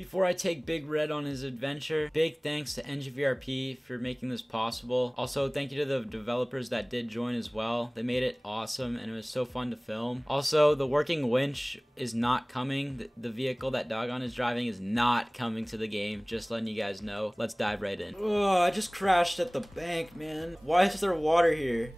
Before I take Big Red on his adventure, big thanks to NGVRP for making this possible. Also, thank you to the developers that did join as well. They made it awesome and it was so fun to film. Also, the working winch is not coming. The, the vehicle that Dogon is driving is not coming to the game. Just letting you guys know. Let's dive right in. Oh, I just crashed at the bank, man. Why is there water here?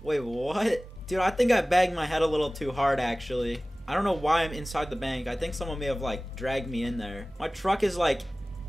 Wait, what? Dude, I think I banged my head a little too hard, actually. I don't know why I'm inside the bank. I think someone may have, like, dragged me in there. My truck is, like,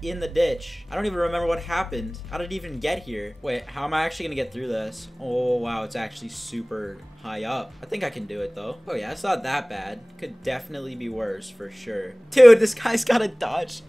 in the ditch. I don't even remember what happened. How did it even get here? Wait, how am I actually gonna get through this? Oh, wow, it's actually super high up. I think I can do it, though. Oh, yeah, it's not that bad. Could definitely be worse, for sure. Dude, this guy's got a Dodge,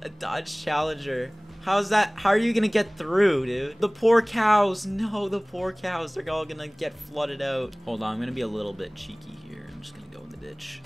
a Dodge Challenger. How's that? How are you gonna get through, dude? The poor cows. No, the poor cows. They're all gonna get flooded out. Hold on, I'm gonna be a little bit cheeky here. The ditch.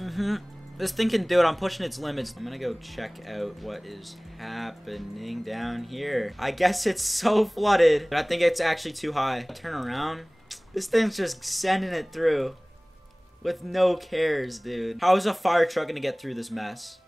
Mm-hmm. This thing can do it. I'm pushing its limits. I'm gonna go check out what is happening down here. I guess it's so flooded, but I think it's actually too high. Turn around. This thing's just sending it through with no cares, dude. How is a fire truck gonna get through this mess?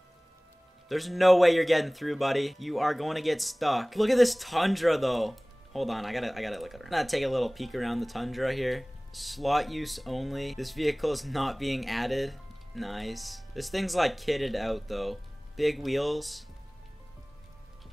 There's no way you're getting through, buddy. You are going to get stuck. Look at this Tundra, though. Hold on, I gotta, I gotta look at her. I'm gonna take a little peek around the Tundra here. Slot use only. This vehicle is not being added. Nice. This thing's like kitted out, though. Big wheels.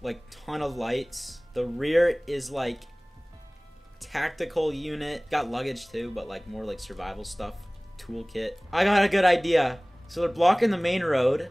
Like, ton of lights. The rear is like tactical unit. Got luggage too, but like more like survival stuff. Toolkit. I got a good idea. So they're blocking the main road.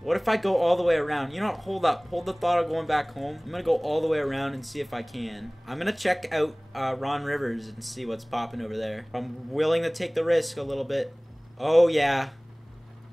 What if I go all the way around? You know what? Hold up. Hold the thought of going back home. I'm going to go all the way around and see if I can. I'm going to check out uh, Ron Rivers and see what's popping over there. I'm willing to take the risk a little bit. Oh, yeah.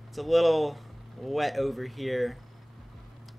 It's a little wet over here.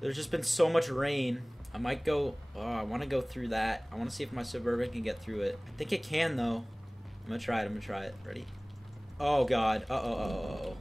There's just been so much rain. I might go... Oh, I want to go through that. I want to see if my Suburban can get through it. I think it can, though. I'm going to try it. I'm going to try it. Ready? Oh, God. Uh-oh, uh-oh.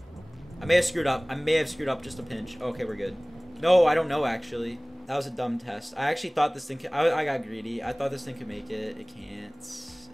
I may have screwed up. I may have screwed up just a pinch. Okay, we're good. No, I don't know, actually. That was a dumb test. I actually thought this thing could... I, I got greedy. I thought this thing could make it. It can't.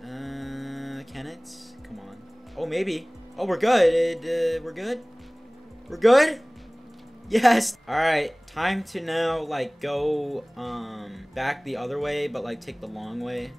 Uh, can it? Come on. Oh, maybe. Oh, we're good. Uh, we're good? We're good? Yes! Alright, time to now, like, go, um, back the other way, but, like, take the long way.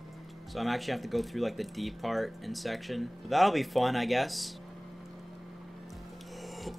So I'm actually have to go through, like, the deep part in section. That'll be fun, I guess.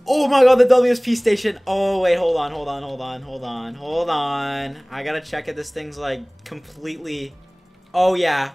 Oh my god, the WSP station. Oh, wait, hold on, hold on, hold on, hold on, hold on. I gotta check if this thing's, like, completely... Oh, yeah.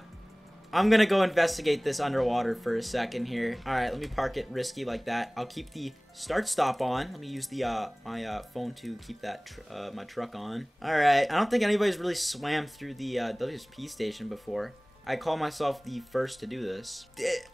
I'm gonna go investigate this underwater for a second here. Alright, let me park it risky like that. I'll keep the start-stop on. Let me use the uh, my uh, phone to keep that uh, my truck on. Alright, I don't think anybody's really swam through the uh, WSP station before. I call myself the first to do this.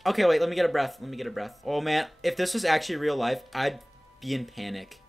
Okay, wait, let me get a breath. Let me get a breath. Oh, man. If this was actually real life, I'd be in panic.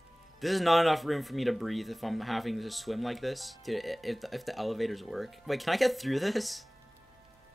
This is not enough room for me to breathe if I'm having to swim like this. Dude, if the, if the elevators work. Wait, can I get through this?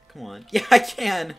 Come on. Yeah, I can.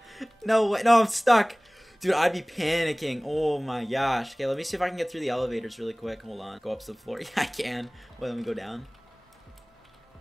No, wait, no, I'm stuck. Dude, I'd be panicking. Oh my gosh. Okay, let me see if I can get through the elevators really quick. Hold on. Go up to the floor. Yeah, I can. Wait, let me go down.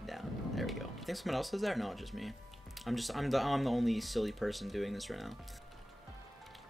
Down. There we go. You think someone else is there? No, just me. I'm just, I'm the, I'm the only silly person doing this right now.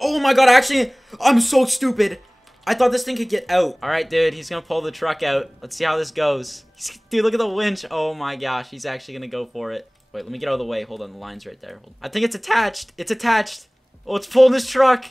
Oh my god, actually, I'm so stupid. I thought this thing could get out. All right, dude, he's gonna pull the truck out. Let's see how this goes. He's, dude, look at the winch. Oh my gosh, he's actually gonna go for it. Wait, let me get out of the way. Hold on, the line's right there. I think it's attached. It's attached. Oh, it's pulling this truck.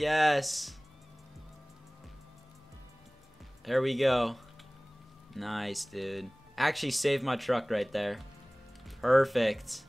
Yes. There we go. Nice, dude. Actually saved my truck right there. Perfect.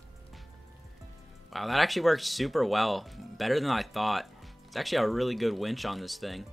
Wow, that actually worked super well. Better than I thought. It's actually a really good winch on this thing.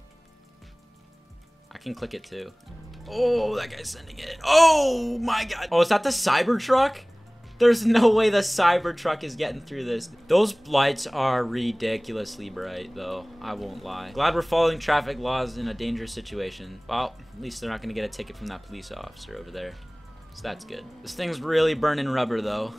I can click it too. Oh, that guy's sending it. Oh my god. Oh, is that the Cybertruck? There's no way the Cybertruck is getting through this. Those lights are ridiculously bright, though. I won't lie. Glad we're following traffic laws in a dangerous situation. Well, at least they're not going to get a ticket from that police officer over there. So that's good. This thing's really burning rubber, though.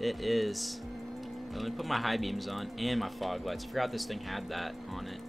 It is. Let me put my high beams on and my fog lights. I forgot this thing had that on it.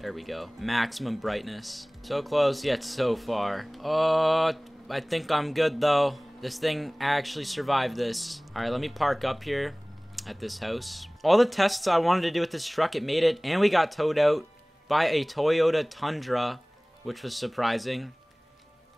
There we go. Maximum brightness. So close, yet so far. Oh, I think I'm good, though. This thing actually survived this. All right, let me park up here at this house. All the tests I wanted to do with this truck, it made it. And we got towed out by a Toyota Tundra, which was surprising.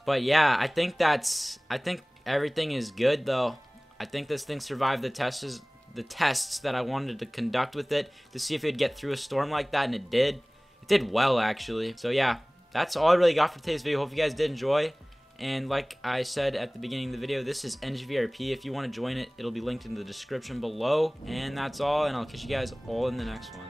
But yeah, I think that's... I think everything is good, though. I think this thing survived the tests the tests that I wanted to conduct with it to see if it would get through a storm like that, and it did. It did well, actually. So yeah, that's all I really got for today's video. Hope you guys did enjoy. And like I said at the beginning of the video, this is NGVRP. If you want to join it, it'll be linked in the description below. And that's all, and I'll catch you guys all in the next one.